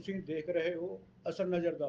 ਤੁਸੀਂ ਦੇਖ ਰਹੇ ਹੋ ਅਸਰ ਨਜ਼ਰ ਦਾ।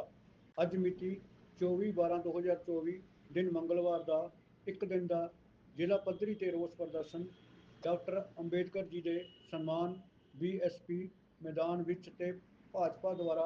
ਅੱਜ ਮਿਤੀ 24/12/2024 ਦਿਨ ਮੰਗਲਵਾਰ ਦਾ, ਇੱਕ ਦਿਨ ਦਾ ਜ਼ਿਲ੍ਹਾ ਪੱਧਰੀ ਤੇ ਰੋਸ ਪ੍ਰਦਰਸ਼ਨ ਡਾਕਟਰ ਅੰਬੇਦਕਰ ਜੀ ਦੇ ਸਨਮਾਨ ਬੀਐਸਪੀ ਮੈਦਾਨ ਵਿੱਚ ਤੇ ਭਾਜਪਾ ਦੁਆਰਾ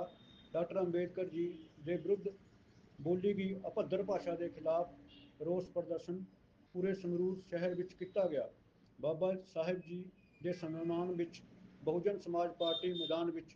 ਡਾਕਟਰ ਅੰਬੇਦਕਰ ਜੀ ਦੇ ਵਿਰੁੱਧ ਬੋਲੀ ਗਈ ਅਭੱਦਰ ਭਾਸ਼ਾ ਦੇ ਖਿਲਾਫ ਰੋਸ ਪ੍ਰਦਰਸ਼ਨ ਪੂਰੇ ਸੰਗਰੂਰ ਸ਼ਹਿਰ ਵਿੱਚ ਕੀਤਾ ਗਿਆ। ਬਾਬਾ ਸਾਹਿਬ ਜੀ ਦੇ ਸਨਮਾਨ ਵਿੱਚ ਬਹੁਜਨ ਸਮਾਜ ਪਾਰਟੀ ਮੈਦਾਨ ਵਿੱਚ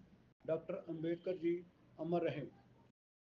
ਡਾਕਟਰ ਅੰਬੇਦਕਰ ਜੀ ਅਮਰ ਰਹੇ।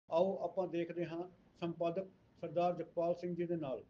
ਆਓ ਆਪਾਂ ਦੇਖਦੇ ਹਾਂ ਸੰਪਾਦਕ ਸਰਦਾਰ ਜਗਪਾਲ ਸਿੰਘ ਜੀ ਦੇ ਨਾਲ।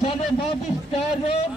ਸਾਡੇ ਬਹੁਤ ਹੀ ਸਤਿਕਾਰਯੋਗ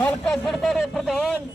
ਹਲਕਾ ਸੜਕਾਂ ਦੇ ਪ੍ਰਧਾਨ,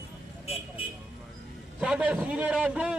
ਸਾਡੇ ਸੀਨੀਅਰ ਆਗੂ,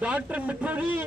ਡਾਕਟਰ ਮਿੱਠੂ ਜੀ,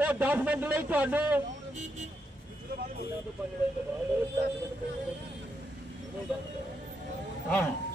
ਉਹ 10 ਮਿੰਟ ਲਈ ਤੁਹਾਨੂੰ ਹਾਂ।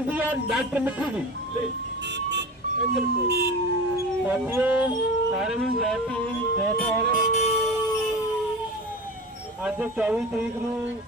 ਬੇਨਤੀ ਹੈ ਡਾਕਟਰ ਮਿੱਠੂ ਜੀ। ਸਾਥੀਓ ਸਾਰਿਆਂ ਨੂੰ ਜੈ ਭੀਮ, ਜੈ ਅੱਜ 24 ਤਰੀਕ ਨੂੰ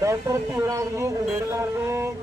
ਡਾਕਟਰ ਭੀਮਰਾਵ ਜੀ ਅੰਬੇਡਕਰ ਦੇ,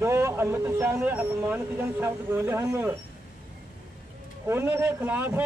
ਜੋ ਅਮਿਤ ਸ਼ਾਹ ਨੇ ਅਪਮਾਨਜਨਕ ਸ਼ਬਦ ਬੋਲੇ ਹਨ, ਉਹਨਾਂ ਦੇ ਖਿਲਾਫ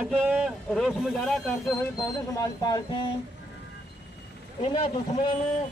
ਅੱਜ ਰੋਸ ਮੁਜ਼ਾਹਰਾ ਕਰਦੇ ਹੋਏ ਬਹੁਜਨ ਸਮਾਜ ਪਾਰਟੀ ਇਹਨਾਂ ਦੁਸ਼ਮਣਾਂ ਨੂੰ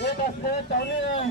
ਇਹ ਦੱਸਣਾ ਚਾਹੁੰਦੇ ਹਾਂ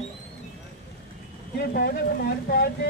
ਕਿ ਬਹੁਜਨ ਸਮਾਜ ਪਾਰਟੀ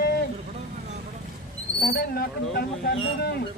ਸਾਡੇ ਨੱਕ ਤੰਗ ਕਰ ਦੂਗੀ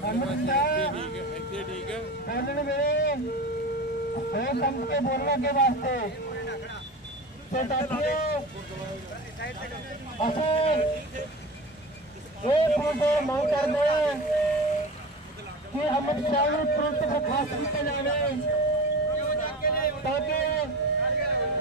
ਅਮਿਤ ਸ਼ਾਹ ਇੱਥੇ ਠੀਕ ਹੈ ਬੋਲਣ ਵੇਲੇ ਹੋ। ਸੰਭ ਕੇ ਬੋਲਣ ਵਾਸਤੇ। ਤੇ ਸਾਥੀਓ ਅਸੀਂ ਇਹ ਫੋਟੋ ਮੰਗ ਕਰਦੇ ਹਾਂ ਕਿ ਅਮਿਤ ਸ਼ਾਹ ਨੂੰ ਤੁਰੰਤ ਬਰਖਾਸਤ ਕੀਤਾ ਜਾਵੇ ਤਾਂ ਕਿ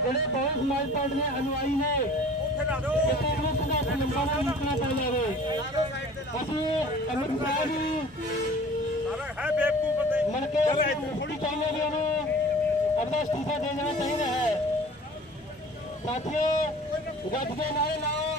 ਜਿਹੜੇ ਬਹੁਤ ਸਮਾਜ ਪਾਰਟੀ ਦੇ ਅਨੁਆਈ ਨੇ ਕਿਤੇ ਨੂੰ ਸੰਘਰਸ਼ ਨਾ ਨਿਕਲਣਾ ਪੈ ਜਾਵੇ। ਅਸੀਂ ਅਮਿਤ ਸ਼ਾਹ ਦੀ ਹੈ ਬੇਵਕੂਫ ਬੰਦੇ। ਮਨ ਕੇ ਥੋੜੀ ਚਾਹੀਏ ਵੀ ਉਹਨੂੰ ਆਪਣਾ ਅਸਤੀਫਾ ਦੇ ਦੇਣਾ ਚਾਹੀਦਾ ਹੈ। ਸਾਥੀਓ ਗੱਜ ਕੇ ਨਾਰੇ ਲਾਓ।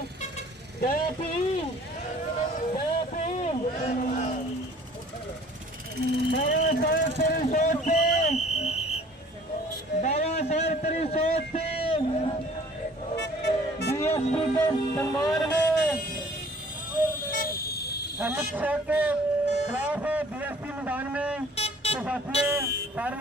ਜੈ ਭੀਮ ਜੈ ਭੀਮ। परिषद से में अमित शाह के खिलाफ बीएसपी मैदान में तो साथियों सारी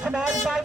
समाज का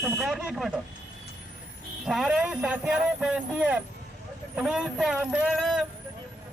तुम कहो एक सारे ही साथियों को बेनती है ਪਲੀਜ਼ ਧਿਆਨ ਦੇਣ,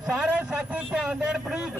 ਸਾਰੇ ਸਾਥੀ ਧਿਆਨ ਦੇਣ ਪਲੀਜ਼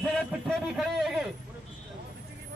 ਜਿਹੜੇ ਪਿੱਛੇ ਵੀ ਖੜੇ ਹੈਗੇ।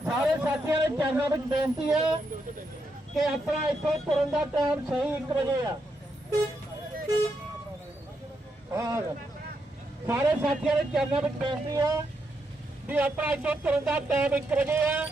ਸਾਰੇ ਸਾਥੀਆਂ ਦੇ ਚਰਨਾਂ ਵਿੱਚ ਬੇਨਤੀ ਹੈ ਕਿ ਆਪਣਾ ਇੱਥੋਂ ਤੁਰਨ ਦਾ ਟਾਈਮ ਸਹੀ 1 ਵਜੇ ਆ। ਹਾਂ ਸਾਰੇ ਸਾਥੀਆਂ ਦੇ ਚਰਨਾਂ ਵਿੱਚ ਬੇਨਤੀ ਹੈ ਵੀ ਆਪਣਾ ਇੱਥੋਂ ਤੁਰਨ ਦਾ ਟਾਈਮ 1 ਵਜੇ ਆ।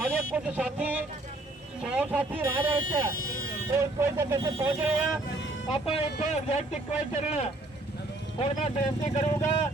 ਹਜੇ ਕੁਝ ਸਾਥੀ 100 ਸਾਥੀ ਰਾਹ ਦੇ ਵਿੱਚ ਉਹ ਕੋਈ ਜਗ੍ਹਾ ਤੇ ਪਹੁੰਚ ਰਹੇ ਆ। ਆਪਾਂ ਇੱਥੋਂ ਐਗਜ਼ੈਕਟ 1 ਵਜੇ ਚੱਲਣਾ ਹੁਣ ਮੈਂ ਬੇਨਤੀ ਕਰੂੰਗਾ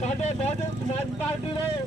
ਸਾਡੇ ਬਹੁਜਨ ਸਮਾਜ ਪਾਰਟੀ ਦੇ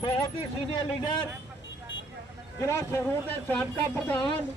ਬਹੁਤ ਹੀ ਸੀਨੀਅਰ ਲੀਡਰ ਜਿਹੜਾ ਸਰੂਰ ਦੇ ਸਾਬਕਾ ਪ੍ਰਧਾਨ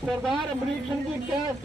ਸਰਦਾਰ ਅਮਰੀਕ ਸਿੰਘ ਜੀ ਕੈਸ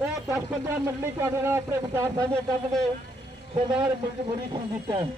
ਉਹ 10-15 ਮਿੰਟ ਲਈ ਤੁਹਾਡੇ ਨਾਲ ਆਪਣੇ ਵਿਚਾਰ ਸਾਂਝੇ ਕਰਨਗੇ ਸਰਦਾਰ ਅਮਰੀਕ ਸਿੰਘ ਜੀ ਕੈਸ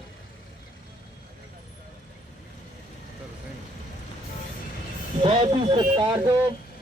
ਬਹੁਤ ਹੀ ਸਤਿਕਾਰਯੋਗ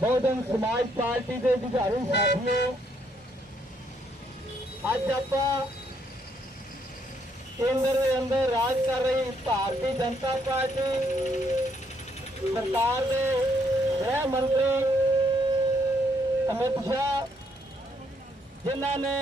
ਬਹੁਜਨ ਸਮਾਜ ਪਾਰਟੀ ਦੇ ਜੁਝਾਰੂ ਸਾਥੀਓ, ਅੱਜ ਆਪਾਂ ਕੇਂਦਰ ਦੇ ਅੰਦਰ ਰਾਜ ਕਰ ਰਹੀ ਭਾਰਤੀ ਜਨਤਾ ਪਾਰਟੀ, ਸਰਕਾਰ ਦੇ ਗ੍ਰਹਿ ਮੰਤਰੀ ਅਮਿਤ ਸ਼ਾਹ, ਜਿਨ੍ਹਾਂ ਨੇ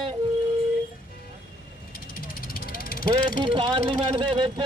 ਦੇਸ਼ ਦੀ ਪਾਰਲੀਮੈਂਟ ਦੇ ਵਿੱਚ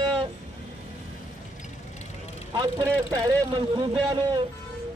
ਆਪਣੇ ਭੈੜੇ ਮਨਸੂਬਿਆਂ ਨੂੰ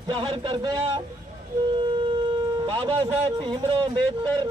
ਜ਼ਾਹਰ ਕਰਦਿਆਂ ਬਾਬਾ ਸਾਹਿਬ ਭੀਮਰਾਓ ਅੰਬੇਦਕਰ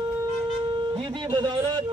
ਜੀ ਦੀ ਬਦੌਲਤ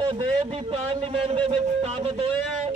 ਉਹ ਦੇਸ਼ ਦੀ ਪਾਰਲੀਮੈਂਟ ਦੇ ਵਿੱਚ ਸਾਬਤ ਹੋਇਆ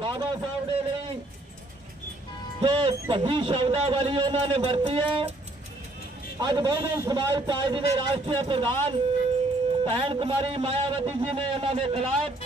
ਬਾਬਾ ਸਾਹਿਬ ਦੇ ਲਈ ਜੋ ਭੱਜੀ ਸ਼ਬਦਾਂ ਵਾਲੀ ਉਹਨਾਂ ਨੇ ਵਰਤੀ ਹੈ ਅੱਜ ਬਹੁਜਨ ਸਮਾਜ ਪਾਰਟੀ ਦੇ ਰਾਸ਼ਟਰੀ ਪ੍ਰਧਾਨ ਭੈਣ ਕੁਮਾਰੀ ਮਾਇਆਵਤੀ ਜੀ ਨੇ ਉਹਨਾਂ ਦੇ ਖਿਲਾਫ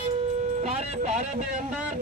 ਸਾਰੇ ਭਾਰਤ ਦੇ ਅੰਦਰ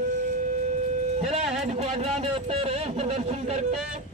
ਜਿਹੜਾ ਹੈੱਡਕੁਆਟਰਾਂ ਦੇ ਉੱਤੇ ਰੋਸ ਪ੍ਰਦਰਸ਼ਨ ਕਰਕੇ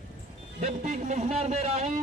ਡਿਪਟੀ ਕਮਿਸ਼ਨਰ ਦੇ ਰਾਹੀਂ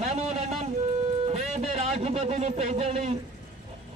ਮੈਮੋਰੈਂਡਮ ਦੇਸ਼ ਦੇ ਰਾਸ਼ਟਰਪਤੀ ਨੂੰ ਭੇਜਣ ਲਈ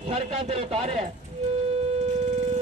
ਸੜਕਾਂ ਤੇ ਉਤਾਰਿਆ।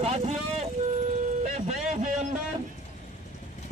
ਸਾਥੀਓ, ਇਹ ਦੇਸ਼ ਦੇ ਅੰਦਰ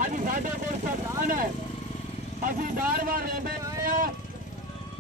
ਅੱਜ ਸਾਡੇ ਕੋਲ ਸੰਵਿਧਾਨ ਹੈ। ਅਸੀਂ ਦਾਰਵਾਰ ਰਹਿੰਦੇ ਆਏ ਆ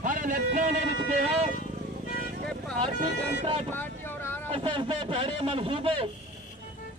ਹਰ ਇਲੈਕਸ਼ਨ ਦੇ ਵਿੱਚ ਕਿਹਾ ਕਿ ਭਾਰਤੀ ਜਨਤਾ ਪਾਰਟੀ ਔਰ ਆਰਐਸਐਸ ਦੇ ਪਹਿਰੇ ਮਨਸੂਬੇ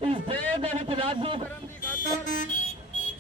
ਇਸ ਦੇਸ਼ ਦੇ ਵਿੱਚ ਲਾਗੂ ਕਰਨ ਦੀ ਖਾਤਰ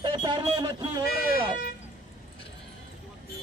ਇਹ ਤਰਲੋ ਮੱਛੀ ਹੋ ਰਹੇ ਆ।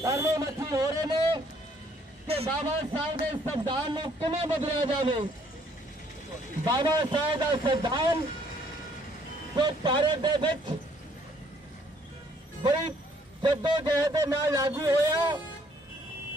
ਤਰਲੋ ਮੱਛੀ ਹੋ ਰਹੇ ਨੇ ਕਿ ਬਾਬਾ ਸਾਹਿਬ ਦੇ ਸੰਵਿਧਾਨ ਨੂੰ ਕਿਵੇਂ ਬਦਲਿਆ ਜਾਵੇ? ਬਾਬਾ ਸਾਹਿਬ ਦਾ ਸੰਵਿਧਾਨ ਜੋ ਭਾਰਤ ਦੇ ਵਿੱਚ ਬੜੀ ਜੱਦੋ ਜਹਿਦ ਦੇ ਨਾਲ ਲਾਗੂ ਹੋਇਆ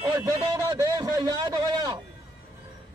ਔਰ ਜਦੋਂ ਦਾ ਦੇਸ਼ ਆਜ਼ਾਦ ਹੋਇਆ,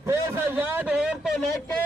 ਦੇਸ਼ ਆਜ਼ਾਦ ਹੋਣ ਤੋਂ ਲੈ ਕੇ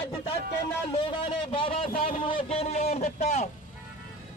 ਅੱਜ ਤੱਕ ਇਹਨਾਂ ਲੋਕਾਂ ਨੇ ਬਾਬਾ ਸਾਹਿਬ ਨੂੰ ਅੱਗੇ ਨਹੀਂ ਆਉਣ ਦਿੱਤਾ।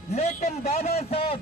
ਲੇਕਿਨ ਬਾਬਾ ਸਾਹਿਬ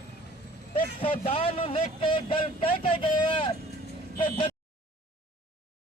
ਇੱਕ ਸਰਦਾਰ ਨੂੰ ਲਿਖ ਕੇ ਇੱਕ ਗੱਲ ਕਹਿ ਕੇ ਗਏ ਹੈ ਕਿ